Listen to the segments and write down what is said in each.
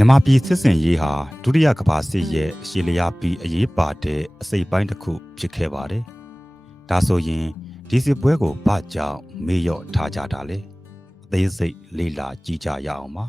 မြန်မာပြည်စစ်စင်ရေးဟာဒုတိယကမ္ဘာစစ်ရဲ့ရှေလျားပြီးအရေးပါတဲ့အစိပ်ပိုင်းတစ်ခုဖြစ်ခဲ့ပါတယ်။ဒါဆိုရင်ဒီစစ်ပွဲကိုဘာကြောင့်မေ့လျော့ထားကြတာလဲ။အသေးစိတ်လေ့လာကြည့်ကြရအောင်ပါ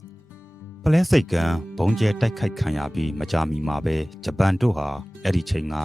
။ပလဲစိတ်ကံဘုံကျဲတိုက်ခိုက်ခံရပြီးမကြာမီမှာပဲဂျပန်တို့ဟာအဲ့ဒီချိန်က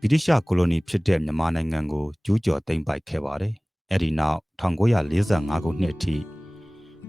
ဗြိတိရှကိုလိုနီဖြစ်တဲ့မြန်မာနိုင်ငံကိုကျူးကျော်သိမ်းပိုက်ခဲ့ပါတယ်။အဲ့ဒီနောက်1945ခုနှစ်အထိ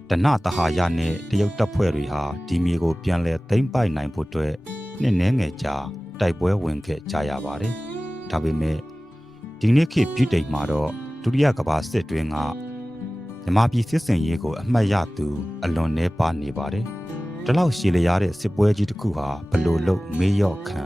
တနတဟာရနဲ့တရုတ်တပ်ဖွဲ့တွေဟာဒီမြေကိုပြန်လည်သိမ်းပိုက်နိုင်ဖို့အတွက်နှစ်နှဲငယ်ကြာတိုက်ပွဲဝင်ခဲ့ကြရပါတယ်။ဒါပေမဲ့ဒီနေ့ခေတ်ပြည်တိမ်မှာတော့ဒုတိယကမ္ဘာစစ်တွင်းကမြမပြည်စစ်စင်ရေးကိုအမှတ်ရသူ အလွန်နှဲပါနေပါတယ်။ဒီလောက်ရှည်လျားတဲ့စစ်ပွဲကြီးတစ်ခုဟာဘလို့လို့မေးလျော့ခံ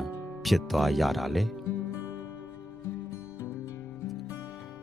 ဖြစ်သွားရတာလဲ။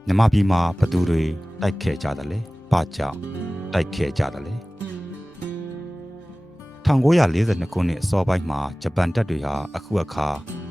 မြမပြည်မှာဘသူတွေတိုက်ခဲ့ကြတယ်လဲ။ဘာကြောင့် တိုက်ခဲ့ကြတယ်လေ1942ခုနှစ်အစောပိုင်းမှာဂျပန်တပ်တွေဟာအခုအခါ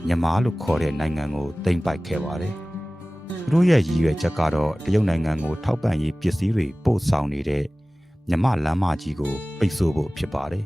မြန်မာလို့ခေါ်တဲ့နိုင်ငံကိုသိမ်းပိုက်ခဲ့ပါတယ်။သူတို့ရဲ့ရည်ရွယ်ချက်ကတော့တရုတ်နိုင်ငံကိုထောက်ပံ့ရေးပစ္စည်းတွေပို့ဆောင်နေတဲ့မြမလမ်းမကြီးကိုပိတ်ဆို့ဖို့ဖြစ်ပါတယ်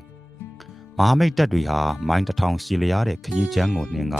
။မဟာမိတ်တပ်တွေဟာမိုင်းတထောင်ရှည်လျားတဲ့ခရီးချမ်းကိုနှင်က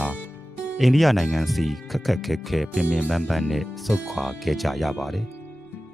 အိန္ဒိယနိုင်ငံစီခက်ခက်ခဲခဲပြင်ပင်ပန်းပန်းနဲ့ဆုတ်ခွာခဲ့ကြရပါတယ်။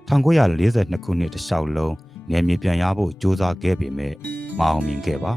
1942ခုနှစ်တလျှောက်လုံး နယ်မြေပြန်ရဖို့ကြိုးစားခဲ့ပေမဲ့မအောင်မြင်ခဲ့ပါ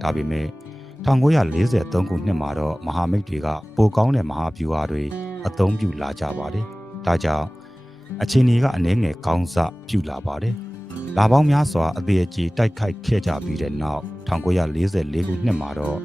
ဒါပေမဲ့1943ခုနှစ်မှာတော့မဟာမိတ်တွေကပိုကောင်းတဲ့မဟာဗျူဟာတွေအသုံးပြုလာကြပါတယ်ဒါကြောင့်အခြေအနေကအနည်းငယ်ကောင်းစပြုလာပါတယ်လာပေါင်းများစွာအသေးအကြီးတိုက်ခိုက်ခဲ့ကြပြီးတဲ့နောက်1944ခုနှစ်မှာတော့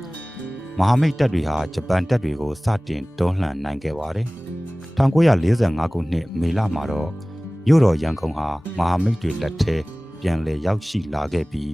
မဟာမိတ်တပ်တွေဟာဂျပန်တပ်တွေကိုစတင်တွန်းလှန်နိုင်ခဲ့ပါတယ်1945ခုနှစ်မေလမှာတော့မြို့တော်ရန်ကုန်ဟာမဟာမိတ်တွေလက်ထဲ ပြန်လည်ရောက်ရှိလာခဲ့ပြီး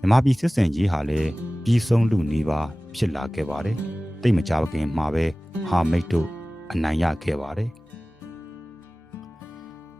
မြမပြည်စစ်စင်ကြီးဟာလည်းပြီးဆုံးလူနေပါဖြစ်လာခဲ့ပါတယ်။တိတ်မကြခင်မှာပဲဟာမိတ်တို့အနိုင်ရခဲ့ပါတယ်။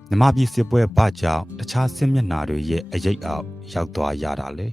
မြမပြည်စစ်ပွဲဘာကြောင့်တခြားစစ်မျက်နှာတွေရဲ့အရေးအောက်ရောက်သွားရတာလဲ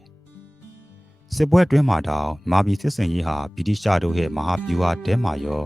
။စစ်ပွဲတွင်းမှာတောင်မြမပြည်စစ်စင်ကြီးဟာဗြိတိရှတို့ရဲ့မဟာဗျူဟာတဲမှာရော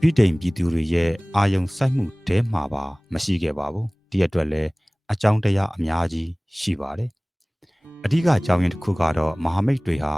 ပြည်တိမ်ပြည်သူတွေရဲ့အာယုံစိုက်မှုတဲမှာပါမရှိခဲ့ပါဘူး။ဒီအတွက်လည်း အကြောင်းတရားအများကြီးရှိပါတယ်။အဓိကအကြောင်းရင်းတစ်ခုကတော့မဟာမိတ်တွေဟာ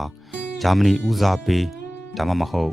ဂျာမနီဦးစားပေးဒါမှမဟုတ်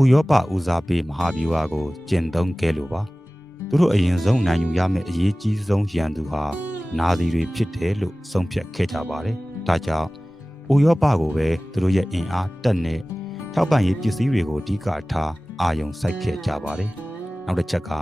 ဥရောပဦးစားပေးမဟာဗျူဟာကိုကျင့်သုံးခဲ့လို့ပါ။သူတို့အရင်ဆုံးနိုင်ယူရမယ့်အရေးကြီးဆုံးရန်သူဟာနာဇီတွေဖြစ်တယ်လို့ဆုံးဖြတ်ခဲ့ကြပါတယ်။ဒါကြောင့်ဥရောပကိုပဲသူတို့ရဲ့အင်အားတက်နဲ့ထောက်ပံ့ရေးပစ္စည်းတွေကိုအဓိကထားအာယုံစိုက်ခဲ့ကြပါတယ်။နောက်တစ်ချက်က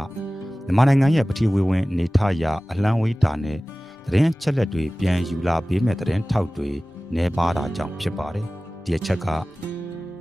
မြန်မာနိုင်ငံရဲ့ပထဝီဝင်နေထရာအလံဝေးတာနဲ့သတင်းချက်လက်တွေပြန်ယူလာပေးမဲ့သတင်းထောက်တွေနေပါတာကြောင့်ဖြစ်ပါတယ်။ဒီအချက်က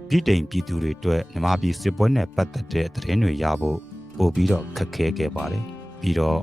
ပြည်တိမ်ပြည်သူတွေအတွက်မြန်မာပြည်စစ်ပွဲနဲ့ပတ်သက်တဲ့သတင်းတွေရဖို့ပို့ပြီးတော့ခက်ခဲခဲ့ပါတယ်။ပြီးတော့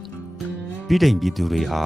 ပြည်တိမ်ပြည်သူတွေဟာ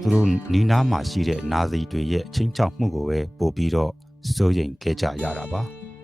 သူတို့နီးနားမှာရှိတဲ့နာဇီတွေရဲ့ချင်းချောက်မှုကိုပဲပို့ပြီးတော့စိုးရိမ်ခဲ့ကြရတာပါ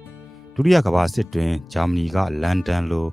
။ဒုတိယကမ္ဘာစစ်တွင်ဂျာမနီကလန်ဒန်လို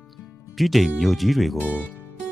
ပြည်တိမ်မြို့ကြီးတွေကို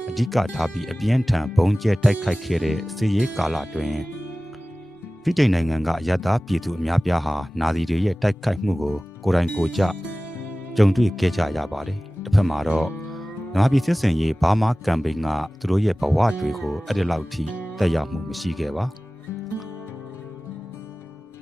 အဓိကထားပြီးအပြင်းထန်ဘုံကျဲတိုက်ခိုက်ခဲ့တဲ့စစ်ရေးကာလတွင်ဖိတိန်နိုင်ငံကအယက်သားပြည်သူအများပြားဟာနာဇီတွေရဲ့တိုက်ခိုက်မှုကိုကိုယ်တိုင်ကိုယ်ကျကြုံတွေ့ခဲ့ကြရပါတယ်။တစ်ဖက်မှာတော့နွားပြည်စစ်စင်ရေးဘာမာကမ်ပိန်းကသူတို့ရဲ့ဘဝတွေကိုအဲ့ဒီလောက်ထိတက်ရောက်မှုမရှိခဲ့ပါ။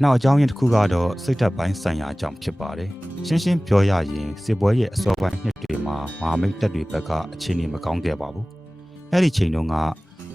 နောက်အကြောင်းရင်းတစ်ခုကတော့စိတ်ဓာတ်ပိုင်းဆိုင်ရာအကြောင်းဖြစ်ပါတယ်။ရှင်းရှင်းပြောရရင်စစ်ပွဲရဲ့အစောပိုင်းနှစ် တွေမှာမဟာမိတ်တပ်တွေဘက်ကအခြေအနေမကောင်းခဲ့ပါဘူး။အဲ့ဒီချိန်တုန်းက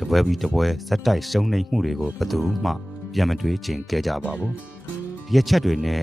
တပွဲပြီးတပွဲဇက်တိုက်ရှုံးနေမှုတွေကိုဘယ်သူမှပြန်မတွေးချင်ခဲ့ကြပါဘူး။ဒီအချက်တွေနဲ့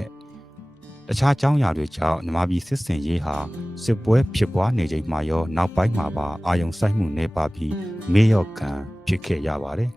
တခြားအကြောင်းအရာတွေကြောင့်မြမပြည်စစ်စင်ရေးဟာစစ်ပွဲဖြစ်ပွားနေချိန်မှာရောနောက်ပိုင်းမှာပါအာယုံစိုက်မှုနေပါပြီးမေးရော့ခံဖြစ်ခဲ့ရပါတယ်။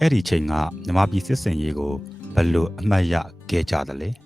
အဲ့ဒီချိန်ကမြမပြည်စစ်စင်ရေးကိုဘယ်လိုအမှတ်ရခဲ့ကြသလဲ။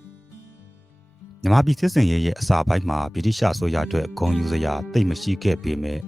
မြမပြည်စစ်စင်ရေးရဲ့အစာပိုင်းမှာဗြိတိရှဆိုရအတွက်ဂုံယူစရာတိတ်မရှိခဲ့ပေမဲ့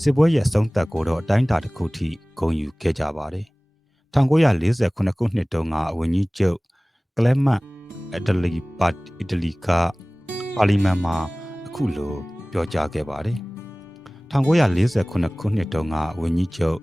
စစ်ပွဲရဲ့အဆုံးသက်ကိုတော့အတိုင်းအတာတစ်ခုထိဂုံယူခဲ့ကြပါတယ်။1948ခုနှစ်တုန်းကအဝင်ကြီးချုပ်ကလမတ်အတလီပတ်အီတလီကပါလီမန်မှာအခုလိုပြောကြားခဲ့ပါတယ်။1948ခုနှစ်တုန်းကဝန်ကြီးချုပ်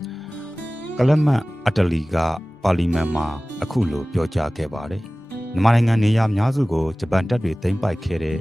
ကလမတ်အတလီကပါလီမန်မှာအခုလိုပြောကြားခဲ့ပါတယ်။ မြန်မာနိုင်ငံနေရာများစုကိုဂျပန်တပ်တွေသိမ်းပိုက်ခဲ့တဲ့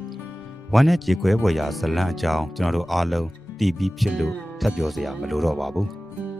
ဝမ်းနဲ့ကြေကွဲဝယ်ရာဇလန့်အကြောင်းကျွန်တော်တို့အားလုံးသိပြီးဖြစ်လို့ထပ်ပြောစရာမလိုတော့ပါဘူး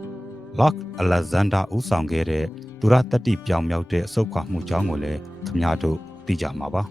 ။ Lock Alexander ဦးဆောင်ခဲ့တဲ့သူရတတ္တိပြောင်မြောက်တဲ့အစုပ်ခွာမှုကြောင်းကိုလည်းခမည်းတော်သိကြမှာပါ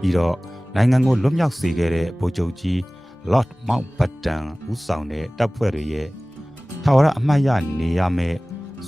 ပြီးတော့နိုင်ငံကိုလွတ်မြောက်စေခဲ့တဲ့ဗိုလ်ချုပ်ကြီး Lord Mountbatten ဦးဆောင်တဲ့တပ်ဖွဲ့တွေရဲ့ထာဝရအမှတ်ရနေရမယ့်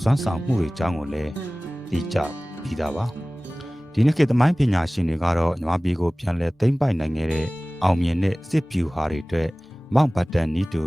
စွမ်းဆောင်မှုတွေကြောင်းကိုလည်းသိကြပြီးသားပါ ဒီနေ့ခေတ်သမိုင်းပညာရှင်တွေကတော့ညီမပြည်ကိုပြန်လည်သိမ်းပိုက်နိုင်ခဲ့တဲ့အောင်မြင်တဲ့စစ်ဗျူဟာတွေအတွက် Mountbatten နီးတူ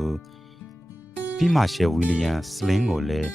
ဖီမာရှယ်ဝီလီယံစလင်းကိုလည်း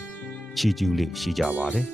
ချီကျူးလေးရှိကြပါတယ်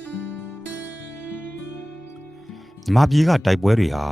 ညီမပြည်ကတိုက်ပွဲတွေဟာ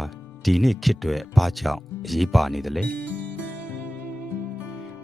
ဒီနေ့ခေတ်တွေဘာကြောင့်အရေးပါနေသလဲ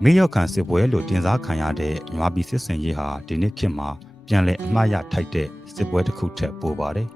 မေရောက်ခံစစ်ပွဲလို့တင်စားခံရတဲ့ညီမပြည်စစ်စင်ရေးဟာဒီနေ့ခေတ်မှာပြန်လည်အမှားရထိုက်တဲ့စစ်ပွဲတစ်ခုထက်ပိုပါတယ်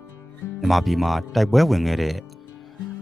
ညီမပြည်မှာတိုက်ပွဲဝင်ခဲ့တဲ့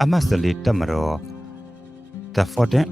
အမတ်စလေးတက်မတော် The Fortin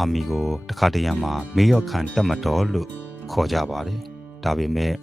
Army ကိုတခါတရံမှာမေရောက်ခံတက်မတော်လို့ခေါ်ကြပါတယ်ဒါပေမဲ့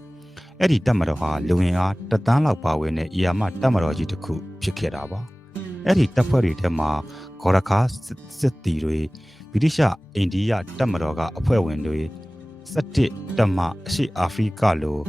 အဲ့ဒီတက်မတော်ဟာလူဝင်အားတသန်းလောက်ပါဝင်တဲ့အီယာမတက်မတော်ကြီးတစ်ခုဖြစ်ခဲ့တာပါအဲ့ဒီတပ်ဖွဲ့တွေထဲမှာဂေါ်ရခါစစ်တီတွေဗြိတိရှအိန္ဒိယတပ်မတော်ကအဖွဲ့ဝင်တွေ17တပ်မအရှိအာဖရိကလို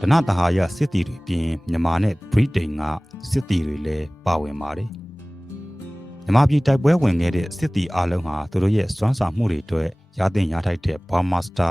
ဒနတဟာယစစ်တီတွေပြင်မြန်မာနဲ့ဗြိတိန်ကစစ်တီတွေလည်းပါဝင်ပါတယ်မြန်မာပြည်တိုက်ပွဲဝင်ခဲ့တဲ့စစ်တီအလုံးဟာသူတို့ရဲ့စွမ်းဆောင်မှုတွေအတွက်ရသင့်ရထိုက်တဲ့ဘာမာစတာ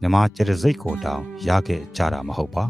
မြန်မာကျရစိတ်ကိုတောင်ရခဲ့ကြတာမဟုတ်ပါ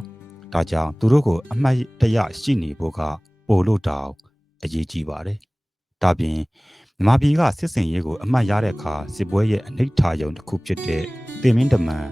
ဒါကြောင့်သူတို့ကိုအမှတ်တရရှိနေဖို့ကပို့လို့တောင်အရေးကြီးပါတယ်ဒါပြင်မြန်မာပြည်ကစစ်စင်ရေးကိုအမှတ်ရတဲ့အခါစစ်ပွဲရဲ့အနိဋ္ဌာယုံတစ်ခုဖြစ်တဲ့တင်မင်းတမန်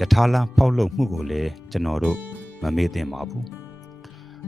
ယထာလန်ဖောက်လုပ်မှုကိုလည်းကျွန်တော်တို့မမေ့သင့်ပါဘူး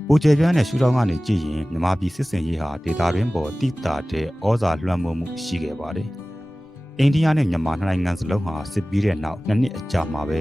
ပူကျဲပြန်းတဲ့ရှူထောင်းကနေကြည့်ရင်မြမပြည်စစ်စင်ရေးဟာဒေတာရင်းပေါ်တိတာတဲ့ဩဇာလွှမ်းမိုးမှုရှိခဲ့ပါတယ်။အိန္ဒိယနဲ့မြန်မာနှစ်နိုင်ငံစလုံးဟာစစ်ပြီးတဲ့နောက်နှစ်နှစ်အကြာမှာပဲ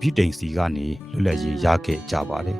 ဗြိတိန်စီကနေလွတ်လပ်ရေးရခဲ့ကြပါတယ်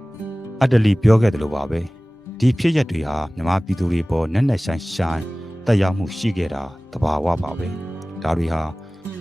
။အတလီပြောခဲ့တယ်လို့ပါပဲ။ဒီဖြစ်ရက်တွေဟာမြန်မာပြည်သူတွေပေါ်နက်နက်ရှိုင်းရှိုင်းတက်ရောက်မှုရှိခဲ့တာတဘာဝပါပဲ။ဒါတွေဟာ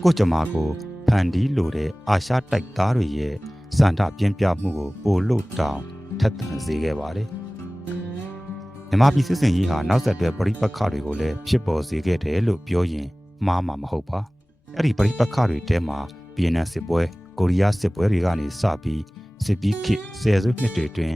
ကိုကြမာကို ဖန်တီးလိုတဲ့အာရှတိုက်သားတွေရဲ့စန္ဒပြင်းပြမှုကိုပိုလို့တောင်းထက်သန်စေခဲ့ပါတယ်။မြမပြည်စစ်စင်ကြီးဟာနောက်ဆက်တွဲပရိပက္ခတွေကိုလည်းဖြစ်ပေါ်စေခဲ့တယ်လို့ပြောရင်မှားမှာမဟုတ်ပါ။အဲ့ဒီပရိပက္ခတွေထဲမှာဗီယက်နမ်စစ်ပွဲ၊ကိုရီးယားစစ်ပွဲတွေကနေစပြီးစစ်ပြီးခေတ်ဆယ်စုနှစ်တွေတွင်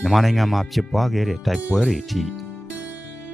မြန်မာနိုင်ငံမှာဖြစ်ပွားခဲ့တဲ့တိုက်ပွဲတွေအထိ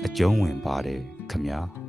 အကျုံးဝင်ပါတယ်ခင်ဗျာ။။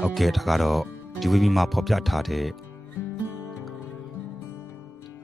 ဟုတ်ကဲ့ဒါကတော့ DVB မှာဖော်ပြထားတဲ့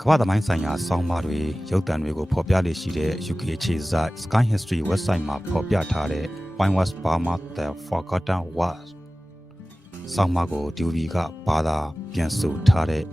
ကမ္ဘာသမိုင်းဆိုင်ရာစောင်းပါတွေရုပ်သံတွေကိုဖော်ပြလေ့ရှိတဲ့ UK ခြေစိုက် Sky History website မှာဖော်ပြထားတဲ့ Wine was Burma the Forgotten War စောင်းပါကို DVB ကဘာသာပြန်ဆိုထားတဲ့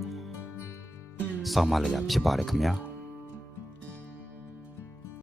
စောင်းပါလည်းဖြစ်ပါတယ်ခင်ဗျာ။